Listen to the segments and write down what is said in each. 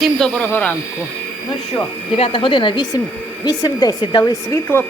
Всім доброго ранку. Ну що, 9 година, 8, 8.10 дали світло,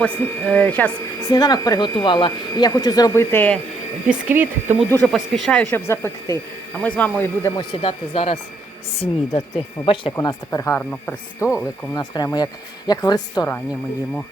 зараз сніданок приготувала. І я хочу зробити бісквіт, тому дуже поспішаю, щоб запекти. А ми з мамою будемо сідати зараз снідати. Ви бачите, як у нас тепер гарно при столику. У нас прямо як, як в ресторані ми їмо.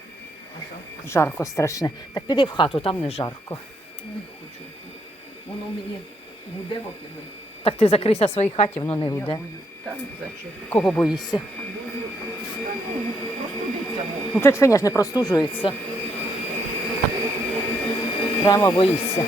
Жарко страшне. Так піди в хату, там не жарко. Не хочу. Воно мені гуде во-первых. Так ти закрийся в своїй хаті, воно не гуде. Зачем? Кого боїшся? Ну. Ну, ж не простужується. Прямо боїшся.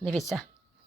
Дивіться,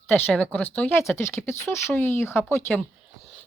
те, що я використовую яйця, трішки підсушую їх, а потім,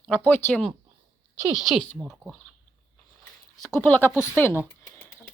а потім чисть, чисть морку. Купила капустину.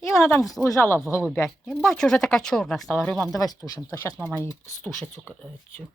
І вона там лежала в голубятні. Бачу, вже така чорна стала. Говорю, мам, давай стушимо. То зараз мама її стушить цю, е, цю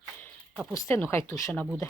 капустину, хай тушена буде.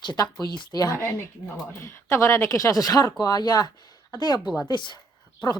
Чи так поїсти. Я... Вареників наваримо. Та вареники зараз жарко, а я. А де я була? Десь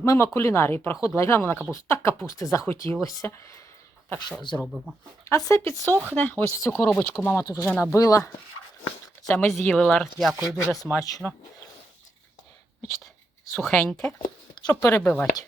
мимо кулінарії проходила і глянула на капусту. Так капусти захотілося. Так що зробимо. А це підсохне. Ось цю коробочку мама тут вже набила. Це ми з'їли лар, дякую, дуже смачно. Бачите, сухеньке, щоб перебивати.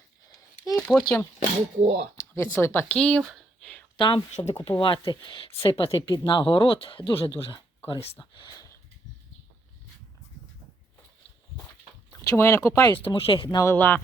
І потім від слипаків, там, щоб не купувати, сипати під на огород. Дуже-дуже корисно. Чому я не купаюсь? Тому що я налила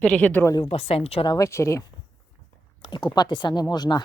перегідролів в басейн вчора ввечері. І купатися не можна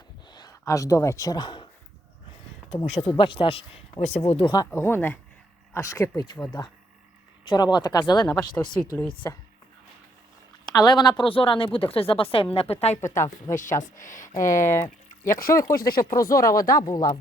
аж до вечора. Тому що тут, бачите, аж ось воду гоне, аж кипить вода. Вчора була така зелена, бачите, освітлюється. Але вона прозора не буде. Хтось за басейн мене питай, питав весь час. Е, якщо ви хочете, щоб прозора вода була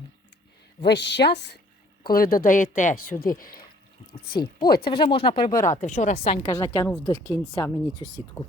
весь час, коли ви додаєте сюди ці. Ой, це вже можна прибирати. Вчора Санька ж натягнув до кінця мені цю сітку.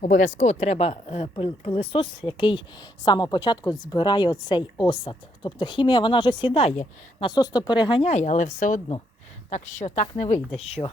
Обов'язково треба е, пилисос, який з самого початку збирає оцей осад. Тобто хімія вона ж осідає. Насос то переганяє, але все одно. Так що так не вийде, що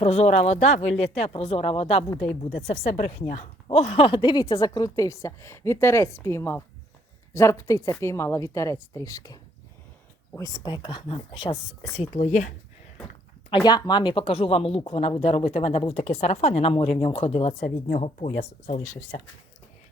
прозора вода, ви лєте, а прозора вода буде і буде. Це все брехня. О, дивіться, закрутився. Вітерець спіймав. Жар птиця піймала вітерець трішки. Ой, спека. Зараз світло є. А я мамі покажу вам лук, вона буде робити. У мене був такий сарафан, я на морі в ньому ходила, це від нього пояс залишився.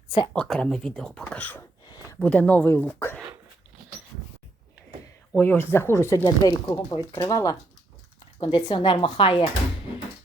Це окреме відео покажу. Буде новий лук. Ой, ось заходжу, сьогодні двері кругом повідкривала. Кондиціонер махає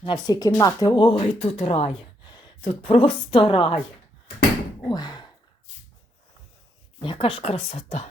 на всі кімнати. Ой, тут рай. Тут просто рай. Ой. Яка ж красота.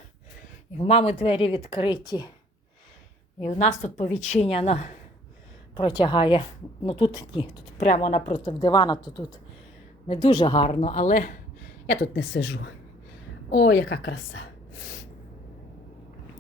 І в мами двері відкриті. І в нас тут повідчиняно протягає. Ну тут ні, тут прямо напроти дивана, то тут не дуже гарно, але я тут не сижу. О, яка краса.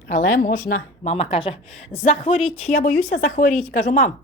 Але можна, мама каже, захворіть, я боюся захворіть. Кажу, мам,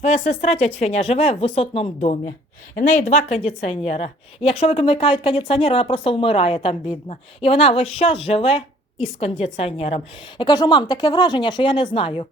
твоя сестра тьоть живе в висотному домі. І в неї два кондиціонера. І якщо вимикають кондиціонер, вона просто вмирає там, бідна. І вона весь час живе із кондиціонером. Я кажу, мам, таке враження, що я не знаю.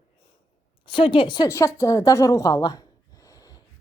Сьогодні, навіть ругала.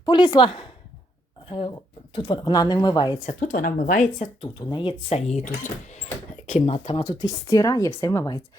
Полізла. е, Тут вона не вмивається, тут вона вмивається тут. У неї це її тут кімната. Вона тут і стирає, все вмивається.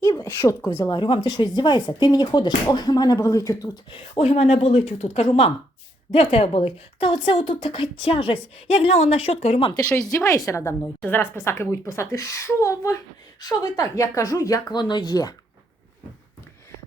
І щотку взяла. Говорю, мам, ти що здіваєшся? Ти мені ходиш, ой, у мене болить отут, ой, у мене болить отут. Кажу, мам, де в тебе болить? Та оце отут така тяжесть. Я глянула на щотку, говорю, мам, ти що здіваєшся надо мною? Зараз писаки будуть писати, що ви? Що ви так? Я кажу, як воно є.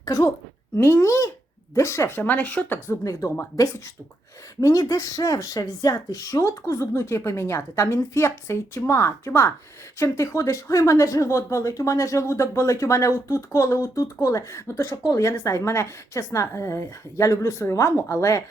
Кажу, мені дешевше, в мене щоток зубних вдома 10 штук. Мені дешевше взяти щотку зубну і поміняти. Там інфекції, тьма, тьма. Чим ти ходиш, ой, у мене живот болить, у мене желудок болить, у мене отут коле, отут коле. Ну то що коле, я не знаю. В мене, чесно, е, я люблю свою маму, але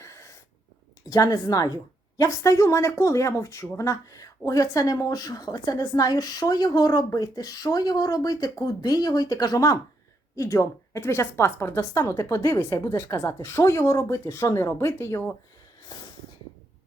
я не знаю. Я встаю, в мене коле, я мовчу. Вона, ой, оце не можу, оце не знаю, що його робити, що його робити, куди його йти. Кажу, мам, ідьом, я тобі зараз паспорт достану, ти подивися і будеш казати, що його робити, що не робити його.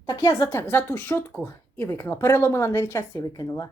Так я за, за ту щотку і викинула. Переломила на і викинула.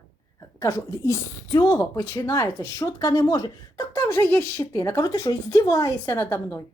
Кажу, і з цього починається, щотка не може. Так там же є щитина. Кажу, ти що, здіваєшся надо мною?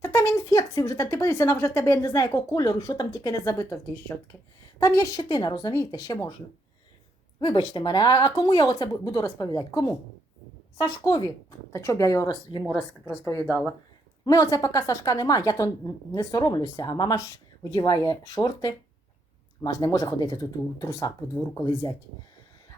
Та там інфекції вже, та ти подивися, вона вже в тебе я не знаю якого кольору, що там тільки не забито в тій щотки. Там є щитина, розумієте, ще можна. Вибачте мене, а, а кому я оце буду розповідати? Кому? Сашкові. Та що б я його роз, йому роз, розповідала? Ми оце поки Сашка нема, я то не соромлюся, а мама ж одіває шорти. Вона ж не може ходити тут у трусах по двору, коли зять.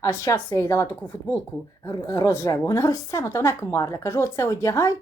А зараз я їй дала таку футболку розжеву. Вона розтягнута, вона як. Кажу, оце одягай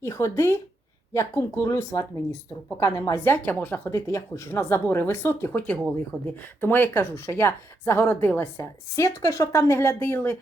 і ходи, як кум курлю сват міністру. Поки нема зятя, можна ходити як хочеш. У нас забори високі, хоч і голий ходи. Тому я кажу, що я загородилася сіткою, щоб там не глядили.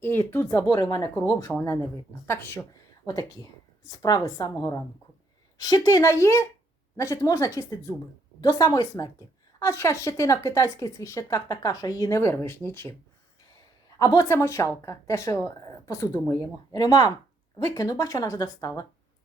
І тут забори в мене кругом, що мене не видно. Так що отакі справи з самого ранку. Щетина є, значить можна чистити зуби до самої смерті. А зараз щетина в китайських цих щитках така, що її не вирвеш нічим. Або це мочалка, те, що е, посуду миємо. Я говорю, мам, викину, бачу, вона вже достала.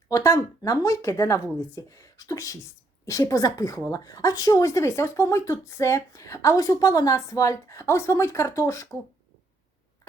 Отам на мойки, де на вулиці, штук шість. І ще й позапихувала. А чого, ось дивися, ось помить тут це, а ось упало на асфальт, а ось помить картошку.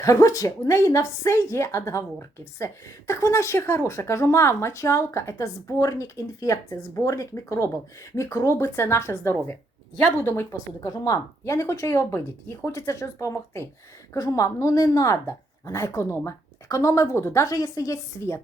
Коротше, у неї на все є отговорки. Все. Так вона ще хороша. Кажу, мам, мочалка це зборник інфекцій, зборник мікробів. Мікроби це наше здоров'я. Я буду мити посуду. Кажу, мам, я не хочу її обидіти, їй хочеться щось допомогти. Кажу, мам, ну не треба. Вона економить. Економить воду, навіть якщо є світ.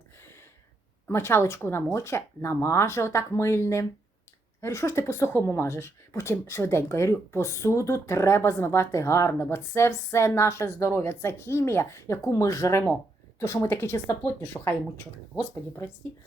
Мочалочку намоче, намаже отак мильним. Я говорю, що ж ти по сухому мажеш? Потім швиденько. Я говорю, посуду треба змивати гарно, бо це все наше здоров'я, це хімія, яку ми жремо. То, що ми такі чистоплотні, що хай йому чорт. Господі, прості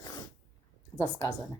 за сказане.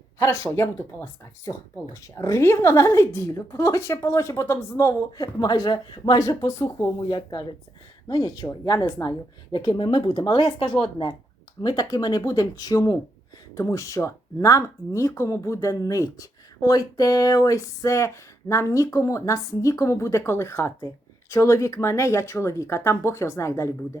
Хорошо, я буду полоскати. Все, полоще. Рівно на неділю. Полоще, полоще, потім знову майже, майже по сухому, як кажеться. Ну нічого, я не знаю, якими ми будемо. Але я скажу одне: ми такими не будемо. Чому? Тому що нам нікому буде нить. Ой те, ой се. Нам нікому, нас нікому буде колихати. Чоловік мене, я чоловік, а там Бог його знає, як далі буде.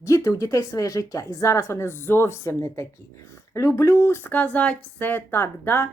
Діти у дітей своє життя. І зараз вони зовсім не такі. Люблю сказати все так, да.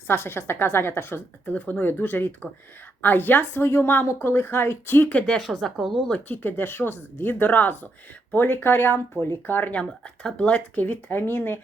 Саша зараз така зайнята, що телефонує дуже рідко. А я свою маму колихаю тільки де що закололо, тільки де що відразу. По лікарям, по лікарням, таблетки, вітаміни,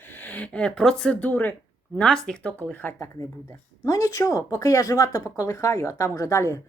е, процедури. Нас ніхто колихати так не буде. Ну нічого, поки я жива, то поколихаю, а там уже далі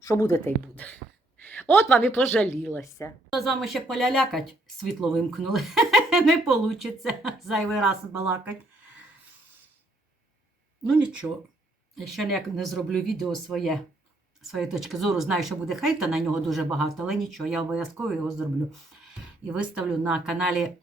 що буде, те й буде. От вам і пожалілася. З вами ще полялякать, світло вимкнули. Не вийде зайвий раз балакать. Ну нічого. Я ще ніяк не зроблю відео своє, своєї точки зору. Знаю, що буде хейта на нього дуже багато, але нічого, я обов'язково його зроблю. І виставлю на каналі е,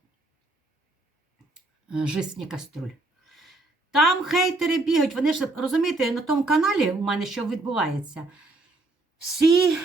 Жисні Каструль. Там хейтери бігають. Вони ж розумієте, на тому каналі у мене що відбувається. Всі,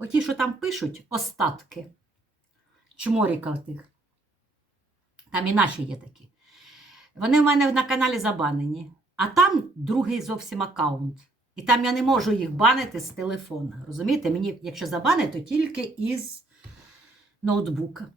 оті, що там пишуть, остатки чморіка тих. Там і наші є такі. Вони в мене на каналі забанені. А там другий зовсім аккаунт. І там я не можу їх банити з телефона. Розумієте? Мені, якщо забанити, то тільки із ноутбука.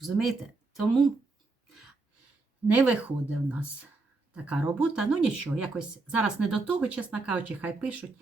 Розумієте? Тому не виходить в нас така робота. Ну нічого, якось зараз не до того, чесно кажучи, хай пишуть.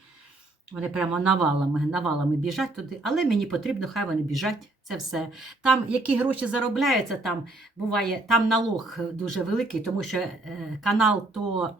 Вони прямо навалами, навалами біжать туди, але мені потрібно, хай вони біжать. Це все. Там, які гроші заробляються, там буває, там налог дуже великий, тому що е, канал то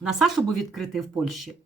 на Сашу був відкритий в Польщі.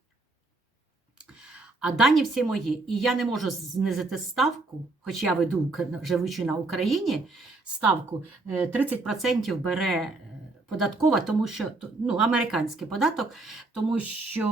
А дані всі мої. І я не можу знизити ставку, хоч я веду, живучи на Україні, ставку е, 30% бере е, податкова, тому що ну, американський податок, тому що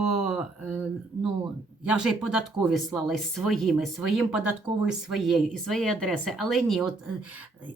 е, ну, я вже і податкові слала і своїми, своїм податковою своєю, і своєї адреси. Але ні, от е, е,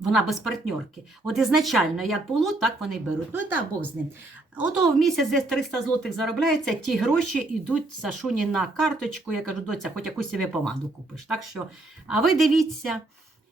вона без партньорки. От ізначально як було, так вони беруть. Ну так, Бог з ним. Ото в місяць десь 300 злотих заробляється, ті гроші йдуть Сашуні на карточку. Я кажу, доця, хоч якусь собі помаду купиш. Так що, а ви дивіться,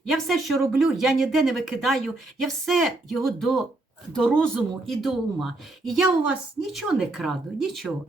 я все, що роблю, я ніде не викидаю, я все його до, до розуму і до ума. І я у вас нічого не краду, нічого.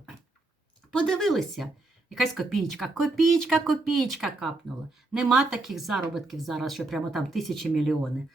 Подивилися, якась копійка, копійка, копійка капнула. Нема таких заробітків зараз, що прямо там тисячі мільйони.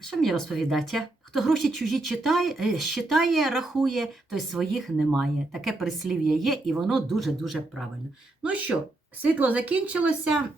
Що мені розповідати? Хто гроші чужі читає, е, считає, рахує, той своїх немає. Таке прислів'я є, і воно дуже-дуже правильно. Ну що, світло закінчилося.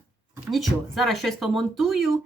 Нічого, зараз щось помонтую.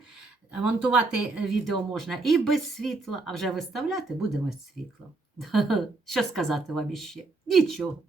Монтувати відео можна і без світла, а вже виставляти будемо з світлом. Що сказати вам іще? Нічого.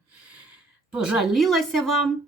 Пожалілася вам.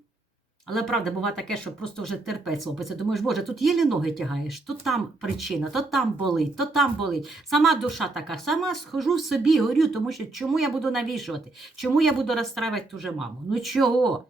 Але правда, буває таке, що просто вже терпець лопиться. Думаєш, боже, тут єлі ноги тягаєш, то там причина, то там болить, то там болить. Сама душа така, сама схожу собі, горю, тому що чому я буду навішувати? Чому я буду розстраювати ту же маму? Ну чого?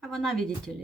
А вона, видите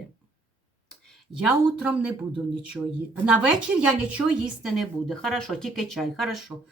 я утром не буду нічого їсти. На вечір я нічого їсти не буду. Хорошо, тільки чай, хорошо.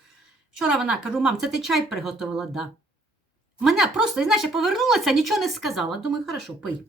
Вчора вона кажу, мам, це ти чай приготувала? Да. Мене просто, знаєш, я повернулася, нічого не сказала. Думаю, хорошо, пий.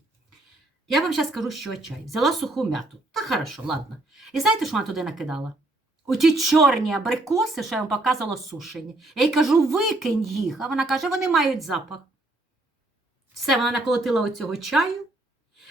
Я вам зараз скажу, що чай. Взяла суху м'яту. Та хорошо, ладно. І знаєте, що вона туди накидала? У ті чорні абрикоси, що я вам показувала сушені. Я їй кажу, викинь їх. А вона каже, вони мають запах. Все, вона наколотила оцього чаю,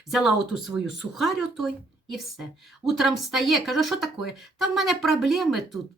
взяла оту свою сухарь отой і все. Утром встає, каже, що таке? Та в мене проблеми тут.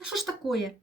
А що ж таке?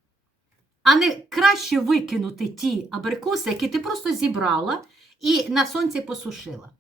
А не краще викинути ті абрикоси, які ти просто зібрала і на сонці посушила.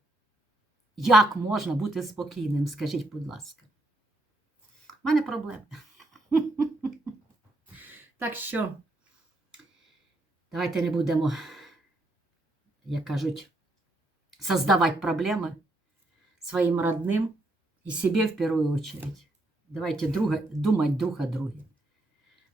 Як можна бути спокійним, скажіть, будь ласка. У мене проблеми. Так що давайте не будемо, як кажуть, создавати проблеми своїм родним і себе в першу очередь. Давайте друга, думати друг о друге.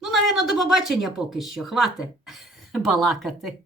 Ну, навіть до побачення поки що. Хватить балакати.